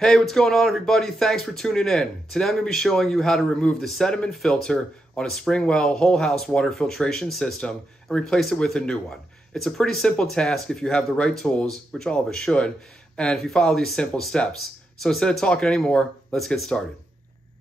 Hey, what's going on everybody? Thanks for tuning in. Today I'm going to be showing you how to remove the sediment filter on a Springwell whole house water filtration system and replace it with a new one. It's a pretty simple task if you have the right tools, which all of us should, and if you follow these simple steps. So instead of talking anymore, let's get started.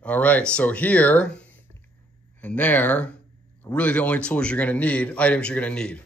All right, so here and there are really the only tools you're gonna need, items you're gonna need.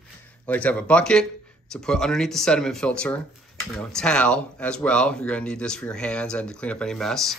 I like to have a bucket to put underneath the sediment filter, you know, towel as well. You're gonna need this for your hands and to clean up any mess.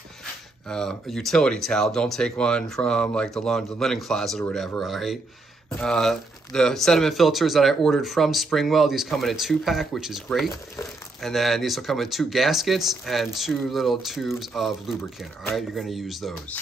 Uh, a utility towel. Don't take one from like the, the linen closet or whatever, all right? Uh, the sediment filters that I ordered from Springwell, these come in a two pack, which is great. And then these will come with two gaskets and two little tubes of lubricant, all right? You're gonna use those.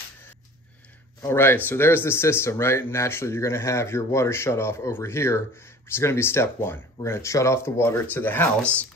All right, so there's the system, right? Naturally, you're gonna have your water shut off over here, which is gonna be step one. We're gonna shut off the water to the house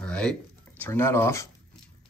all right, turn that off.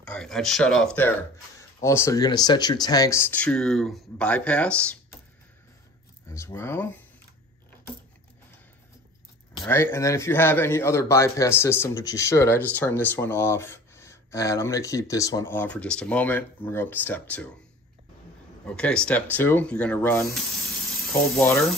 All right, that's shut off there. Also, you're gonna set your tanks to bypass as well. All right, and then if you have any other bypass systems, which you should, I just turned this one off and I'm gonna keep this one on for just a moment. We're gonna go up to step two. Okay, step two, you're gonna run cold water. And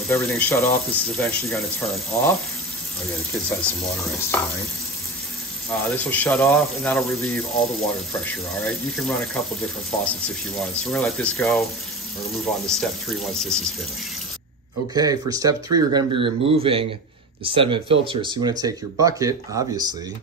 with everything shut off, this is eventually gonna turn off. Yeah, the kids had some water ice tonight. Uh, this will shut off and that'll relieve all the water pressure, all right? You can run a couple different faucets if you want. So we're gonna let this go. We're gonna move on to step three once this is finished. Okay, for step three, we're gonna be removing the sediment filter. So you wanna take your bucket, obviously,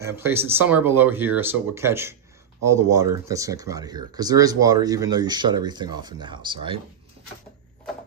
and place it somewhere below here so it will catch all the water that's gonna come out of here. Because there is water even though you shut everything off in the house, all right?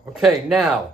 Okay, now,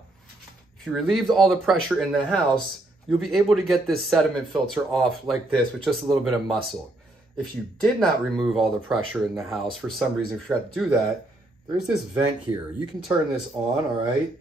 if you relieved all the pressure in the house, you'll be able to get this sediment filter off like this with just a little bit of muscle. If you did not remove all the pressure in the house, for some reason if you forgot to do that, there's this vent here. You can turn this on, all right?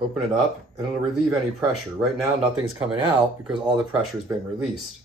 Open it up, and it'll relieve any pressure. Right now, nothing's coming out because all the pressure is being released.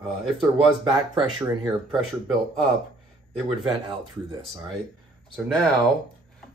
Uh, if there was back pressure in here, pressure built up, it would vent out through this, all right? So now,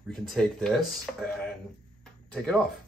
we can take this and take it off.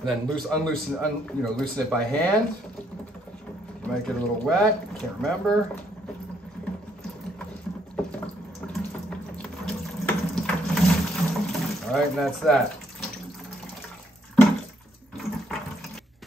And then loose, unloosen, un, you know, loosen it by hand. You might get a little wet, can't remember. All right, and that's that.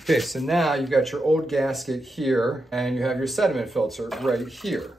Okay, so now you've got your old gasket here and you have your sediment filter right here.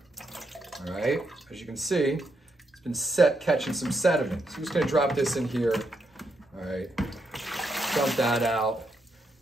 All right, as you can see, it's been set catching some sediment. So I'm just gonna drop this in here. All right, dump that out.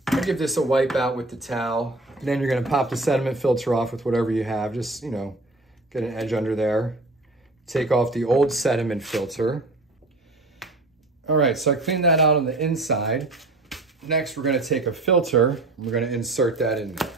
I give this a wipe out with the towel. And then you're gonna pop the sediment filter off with whatever you have. Just, you know, get an edge under there. Take off the old sediment filter. All right, so I cleaned that out on the inside. Next, we're gonna take a filter. we're gonna insert that in there.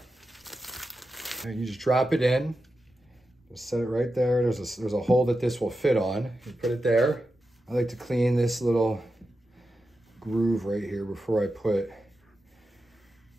And you just drop it in. Just set it right there. There's a, there's a hole that this will fit on. You put it there. I like to clean this little groove right here before I put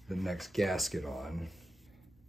the next gasket on.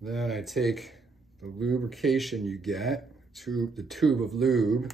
Then I take the lubrication you get, tube, the tube of lube,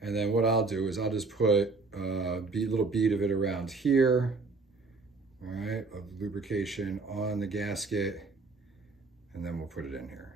and then what I'll do is I'll just put a little bead of it around here, all right, of lubrication on the gasket, and then we'll put it in here.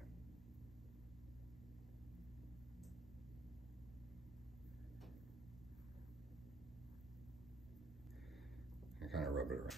Kind of rub it around.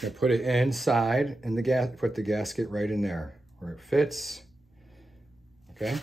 Gonna put it inside and the gas, put the gasket right in there where it fits. Okay.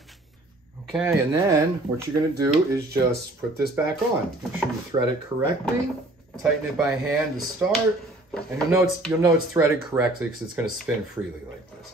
Okay, and then what you're gonna do is just put this back on. Make sure you thread it correctly. Tighten it by hand to start. And you'll know it's, you'll know it's threaded correctly because it's gonna spin freely like this.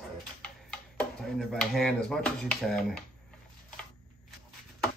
Right? Tighten it by hand as much as you can. All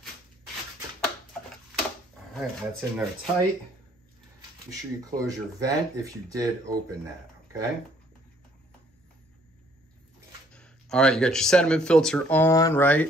right, that's in there tight. Make sure you close your vent if you did open that, okay? All right, you got your sediment filter on, right?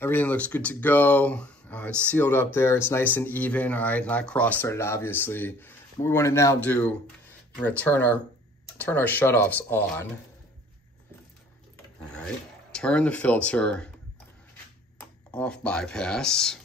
Everything looks good to go. Uh, it's sealed up there. It's nice and even, all right? Not cross-threaded, obviously. What we want to now do, we're going to turn our turn our shutoffs on. All right, turn the filter off bypass.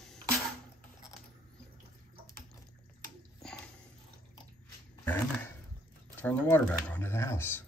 Turn the water back on to the house.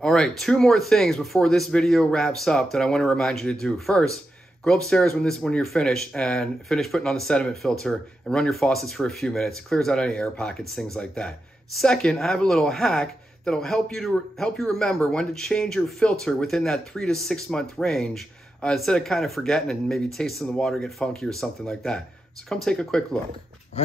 All right, two more things before this video wraps up that I want to remind you to do. First, go upstairs when this when you're finished and finish putting on the sediment filter and run your faucets for a few minutes. It clears out any air pockets, things like that. Second, I have a little hack that'll help you to help you remember when to change your filter within that three to six month range uh, instead of kind of forgetting and maybe tasting the water get funky or something like that. So come take a quick look. All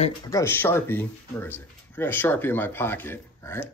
right, I've got a Sharpie. Where is it? I've got a Sharpie in my pocket, all right?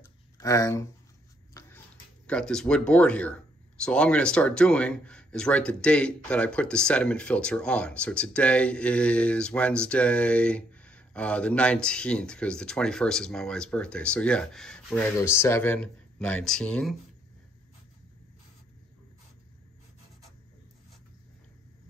And got this wood board here. So all I'm gonna start doing is write the date that I put the sediment filter on. So today is Wednesday, uh, the 19th, because the 21st is my wife's birthday. So yeah, we're gonna go 7, 19.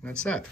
That's that.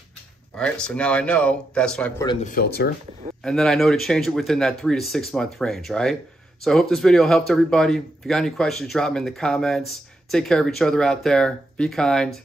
All right, so now I know that's when I put in the filter. And then I know to change it within that three to six month range, right? So I hope this video helped everybody. If you got any questions, drop them in the comments. Take care of each other out there. Be kind.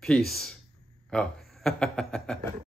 Peace. Oh.